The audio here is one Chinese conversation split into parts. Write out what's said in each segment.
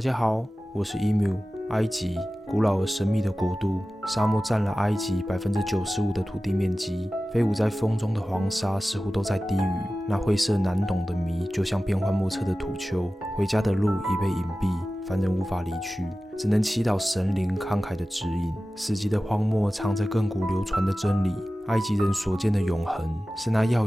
大家好，我是 Emu。埃及，古老而神秘的国度，沙漠占了埃及百分之九十五的土地面积。飞舞在风中的黄沙似乎都在低语，那晦涩难懂的谜，就像变幻莫测的土丘。回家的路已被隐蔽，凡人无法离去，只能祈祷神灵慷慨的指引。死寂的荒漠藏着亘古流传的真理。埃及人所见的永恒，是那耀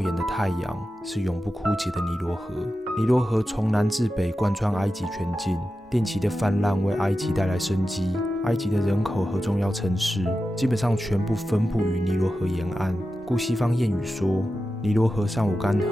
眼的太阳，是永不枯竭的尼罗河。尼罗河从南至北贯穿埃及全境，定期的泛滥为埃及带来生机。埃及的人口和重要城市基本上全部分布于尼罗河沿岸，故西方谚语说：“尼罗河上午干涸，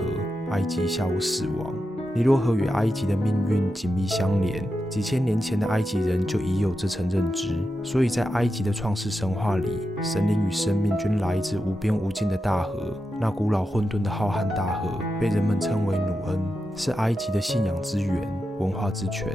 埃及下午死亡。”尼罗河与埃及的命运紧密相连，几千年前的埃及人就已有这层认知，所以在埃及的创世神话里，神灵与生命均来自无边无尽的大河。那古老混沌的浩瀚大河被人们称为努恩，是埃及的信仰之源、文化之泉。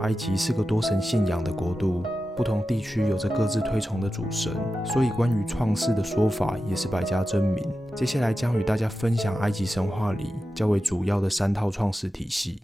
埃及是个多神信仰的国度。不同地区有着各自推崇的主神，所以关于创世的说法也是百家争鸣。接下来将与大家分享埃及神话里较为主要的三套创世体系：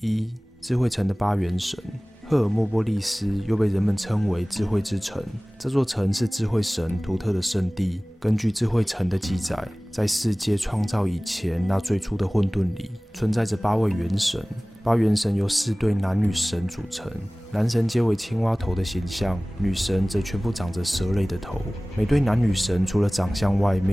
一、智慧城的八元神赫尔墨波利斯，又被人们称为智慧之城。这座城是智慧神独特的圣地。根据智慧城的记载，在世界创造以前，那最初的混沌里，存在着八位元神。八元神由四对男女神组成，男神皆为青蛙头的形象，女神则全部长着蛇类的头。每对男女神除了长相外没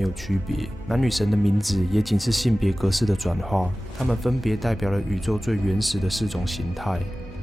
有区别，男女神的名字也仅是性别格式的转化。他们分别代表了宇宙最原始的四种形态：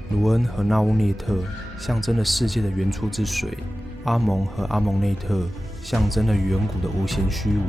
卢恩和纳乌内特象征了世界的原初之水；阿蒙和阿蒙内特象征了远古的无限虚无；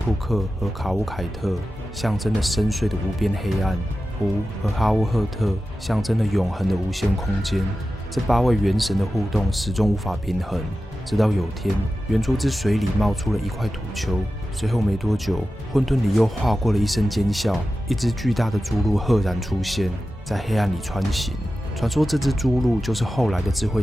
库克和卡乌凯特象征了深邃的无边黑暗。湖和哈乌赫特象征了永恒的无限空间。这八位元神的互动始终无法平衡，直到有天，原初之水里冒出了一块土丘。随后没多久，混沌里又划过了一声尖啸，一只巨大的侏儒赫然出现在黑暗里穿行。传说这只侏儒就是后来的智慧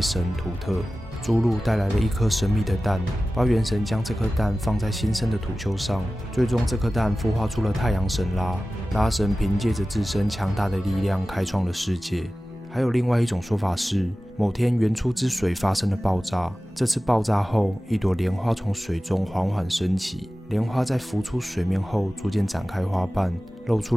神图特。朱露带来了一颗神秘的蛋，八元神将这颗蛋放在新生的土丘上，最终这颗蛋孵化出了太阳神拉。拉神凭借着自身强大的力量开创了世界。还有另外一种说法是，某天原初之水发生了爆炸，这次爆炸后，一朵莲花从水中缓缓升起，莲花在浮出水面后逐渐展开花瓣，露出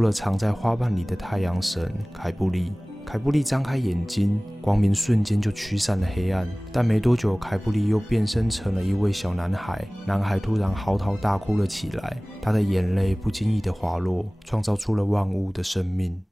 了藏在花瓣里的太阳神凯布利。凯布利张开眼睛，光明瞬间就驱散了黑暗。但没多久，凯布利又变身成了一位小男孩。男孩突然嚎啕大哭了起来，他的眼泪不经意地滑落，创造出了万物的生命。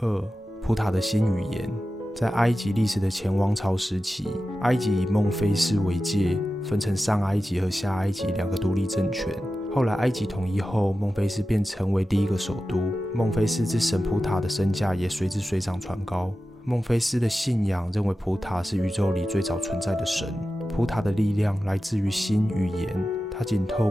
二普塔的新语言，在埃及历史的前王朝时期，埃及以孟菲斯为界，分成上埃及和下埃及两个独立政权。后来埃及统一后，孟菲斯便成为第一个首都。孟菲斯之神普塔的身价也随之水涨船高。孟菲斯的信仰认为普塔是宇宙里最早存在的神。普塔的力量来自于心与言，他仅透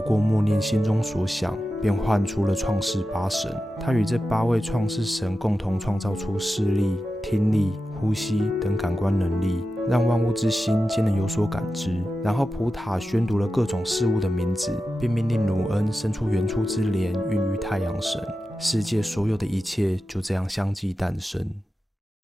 过默念心中所想，便唤出了创世八神。他与这八位创世神共同创造出视力、听力。呼吸等感官能力，让万物之心皆能有所感知。然后普塔宣读了各种事物的名字，并命令努恩伸出原初之莲，孕育太阳神。世界所有的一切就这样相继诞生。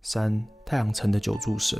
三太阳城的九柱神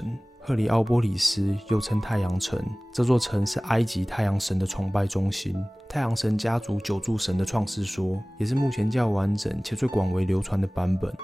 赫里奥波里斯，又称太阳城。这座城是埃及太阳神的崇拜中心。太阳神家族九柱神的创世说，也是目前较完整且最广为流传的版本。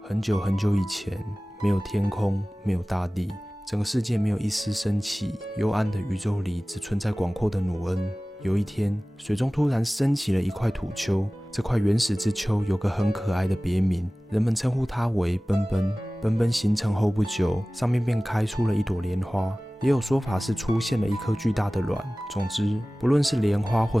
很久很久以前。没有天空，没有大地，整个世界没有一丝生气。幽暗的宇宙里只存在广阔的努恩。有一天，水中突然升起了一块土丘。这块原始之丘有个很可爱的别名，人们称呼它为“奔奔”。奔奔形成后不久，上面便开出了一朵莲花。也有说法是出现了一颗巨大的卵。总之，不论是莲花或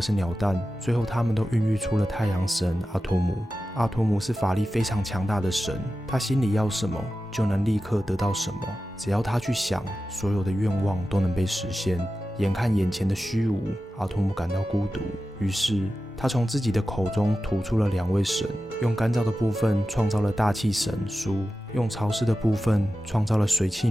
是鸟蛋，最后他们都孕育出了太阳神阿托姆。阿托姆是法力非常强大的神，他心里要什么就能立刻得到什么，只要他去想，所有的愿望都能被实现。眼看眼前的虚无，阿图姆感到孤独，于是他从自己的口中吐出了两位神，用干燥的部分创造了大气神苏，用潮湿的部分创造了水气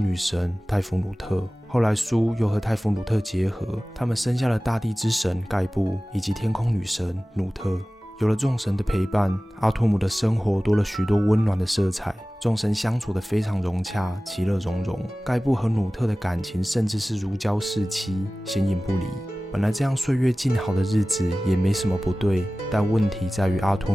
女神泰弗努特。后来苏又和泰弗努特结合，他们生下了大地之神盖布以及天空女神努特。有了众神的陪伴，阿图姆的生活多了许多温暖的色彩。众神相处得非常融洽，其乐融融。盖布和努特的感情甚至是如胶似漆，形影不离。本来这样岁月静好的日子也没什么不对，但问题在于阿图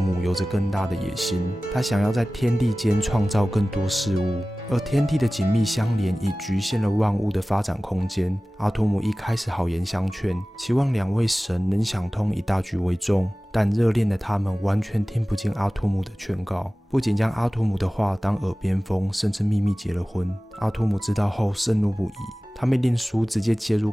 姆有着更大的野心，他想要在天地间创造更多事物。而天地的紧密相连已局限了万物的发展空间。阿图姆一开始好言相劝，期望两位神能想通，以大局为重。但热恋的他们完全听不进阿图姆的劝告，不仅将阿图姆的话当耳边风，甚至秘密结了婚。阿图姆知道后盛怒不已，他命令书直接介入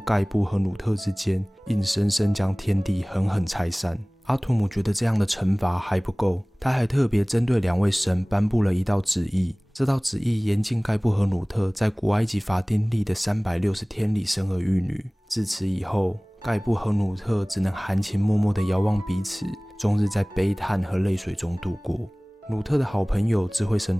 盖布和努特之间，硬生生将天地狠狠拆散。阿图姆觉得这样的惩罚还不够，他还特别针对两位神颁布了一道旨意。这道旨意严禁盖布和努特在古埃及法定历的三百六十天里生儿育女。自此以后，盖布和努特只能含情脉脉地遥望彼此，终日在悲叹和泪水中度过。努特的好朋友智慧神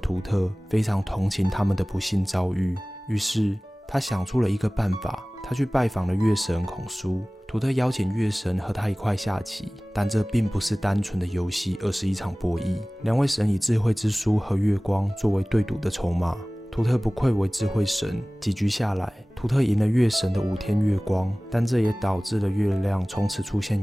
图特非常同情他们的不幸遭遇，于是他想出了一个办法，他去拜访了月神孔苏。图特邀请月神和他一块下棋，但这并不是单纯的游戏，而是一场博弈。两位神以智慧之书和月光作为对赌的筹码。图特不愧为智慧神，几局下来。图特赢了月神的五天月光，但这也导致了月亮从此出现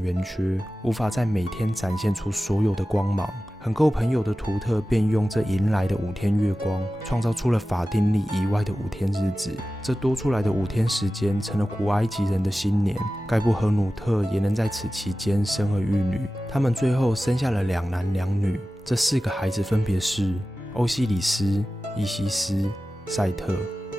圆缺，无法在每天展现出所有的光芒。很够朋友的图特便用这迎来的五天月光，创造出了法定历以外的五天日子。这多出来的五天时间，成了古埃及人的新年。盖布和努特也能在此期间生儿育女，他们最后生下了两男两女。这四个孩子分别是欧西里斯、伊西斯、赛特、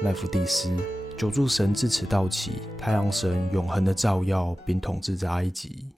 奈芙蒂斯。九柱神自此到起，太阳神永恒的照耀并统治着埃及。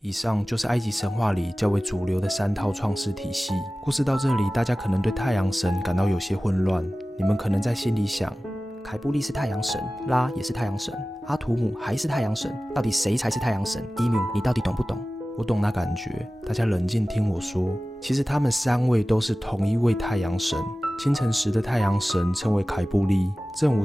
以上就是埃及神话里较为主流的三套创世体系。故事到这里，大家可能对太阳神感到有些混乱。你们可能在心里想：凯布利是太阳神，拉也是太阳神，阿图姆还是太阳神，到底谁才是太阳神？伊缪，你到底懂不懂？我懂那感觉。大家冷静听我说，其实他们三位都是同一位太阳神。清晨时的太阳神称为凯布利，正午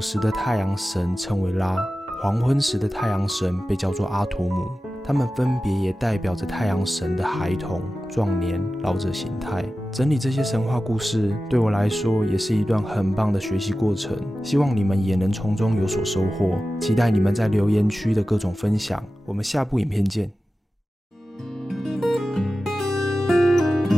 时的太阳神称为拉，黄昏时的太阳神被叫做阿图姆。他们分别也代表着太阳神的孩童、壮年、老者形态。整理这些神话故事，对我来说也是一段很棒的学习过程。希望你们也能从中有所收获。期待你们在留言区的各种分享。我们下部影片见。